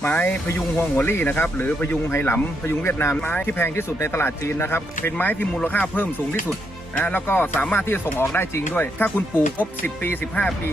ไม้พยุงฮวงหัวลี่นะครับหรือพยุงไหหลำพยุงเวียดนามไม้ที่แพงที่สุดในตลาดจีนนะครับเป็นไม้ที่มูลค่าเพิ่มสูงที่สุดนะแล้วก็สามารถที่จะส่งออกได้จริงด้วย ถ้าคุณปลูกครบ 10 ปี 15 ปี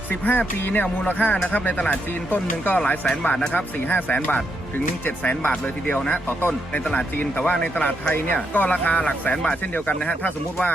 15 ปีเนี่ยมูลค่านะครับในตลาดจีนต้นหนึ่งก็หลายแสนบาทนะครับ4 5แสนบาทถึง7แสนบาทเลยทีเดียวนะต่อต้นในตลาดจีน แต่ว่าในตลาดไทยเนี่ยก็ราคาหลักแสนบาทเช่นเดียวกันนะฮะถ้าสมมุติว่า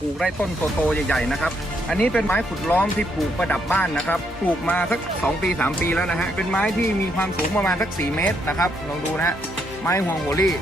ปลูกได้ต้นโตๆใหญ่ๆนะครับ อันนี้เป็นไม้ขุดล้อมที่ปลูกประดับบ้านนะครับ ปลูกมาสัก 2 ปี 3 ปีแล้วนะฮะ เป็นไม้ที่มีความสูงประมาณสัก 4 เมตรนะครับ ลองดูนะฮะ ไม้ห่วงโหรี่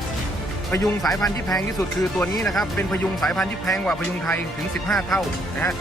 พยุงสายพันธุ์ที่แพงที่สุดคือตัวนี้นะครับ เป็นพยุงสายพันธุ์ที่แพงกว่าพยุงไทยถึง 15 เท่านะฮะ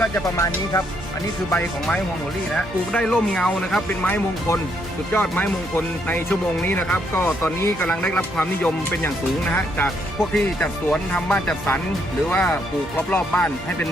ก็จะประมาณนี้ครับ อันนี้คือใบของไม้ฮวงโหรี่นะปลูกได้ร่มเงานะครับ เป็นไม้มงคล สุดยอดไม้มงคลในชั่วโมงนี้นะครับ ก็ตอนนี้กำลังได้รับความนิยมเป็นอย่างสูงนะฮะ จากพวกที่จัดสวนทำบ้านจัดสรรหรือว่าปลูกรอบๆบ้าน ให้เป็น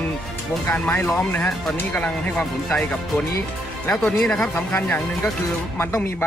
วงการไม้ล้อมนะฮะ ตอนนี้กำลังให้ความสนใจกับตัวนี้ แล้วตัวนี้นะครับสำคัญอย่างหนึ่งก็คือมันต้องมีใบ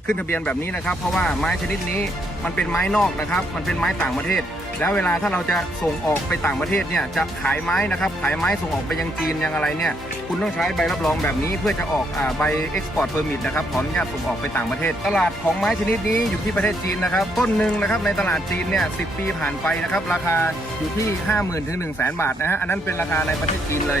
ขึ้นทะเบียนแบบนี้นะครับ เพราะว่าไม้ชนิดนี้ มันเป็นไม้นอกนะครับ มันเป็นไม้ต่างประเทศ แล้วเวลาถ้าเราจะส่งออกไปต่างประเทศเนี่ยจะขายไม้นะครับ ขายไม้ส่งออกไปยังจีนยังอะไรเนี่ย คุณต้องใช้ใบรับรองแบบนี้เพื่อจะออกอใบ export permit นะครับขออนุญาตส่งออกไปต่างประเทศ ตลาดของไม้ชนิดนี้อยู่ที่ประเทศจีนนะครับ ต้นหนึ่งนะครับในตลาดจีนเนี่ยสิปีผ่านไปนะครับ ราคาอยู่ที่ 50,000ถึง1 0 0 0 0 0บาทนะฮะอันนั้นเป็นราคาในประเทศจีนเลย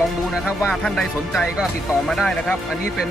ลองดูนะครับว่าท่านใดสนใจก็ติดต่อมาได้นะครับ อันนี้เป็น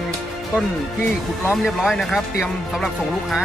ต้นที่ขุดล้อมเรียบร้อยนะครับ เตรียมสำหรับส่งลูกค้า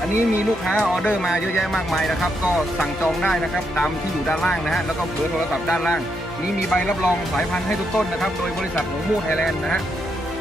อันนี้มีลูกค้าออเดอร์มาเยอะแยะมากมายนะครับ ก็สั่งจองได้นะครับ ตามที่อยู่ด้านล่างนะฮะแล้วก็เบอร์โทรศัพท์ด้านล่าง นี่มีใบรับรองสายพันธุ์ให้ทุกต้นนะครับ โดยบริษัทหงมูไทยแลนด์นะฮะ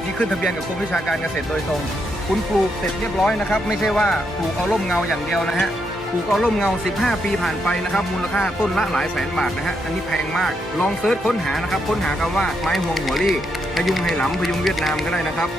นี่ขึ้นทะเบียนกับกรมวิชาการเกษตรโดยตรง คุณปลูกเสร็จเรียบร้อยนะครับ ไม่ใช่ว่าปลูกเอาร่มเงาอย่างเดียวนะฮะปลูกเอาร่มเงา 15 ปีผ่านไปนะครับ มูลค่าต้นละหลายแสนบาทนะฮะ อันนี้แพงมาก ลองเซิร์ชค้นหานะครับ ค้นหาคำว่าไม้ห่วงหัวรี่ พยุงไหหลำพยุงเวียดนามก็ได้นะครับ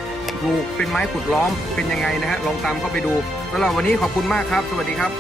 ปลูกเป็นไม้ขุดล้อมเป็นยังไงนะฮะลองตามเข้าไปดูสำหรับวันนี้ขอบคุณมากครับ สวัสดีครับ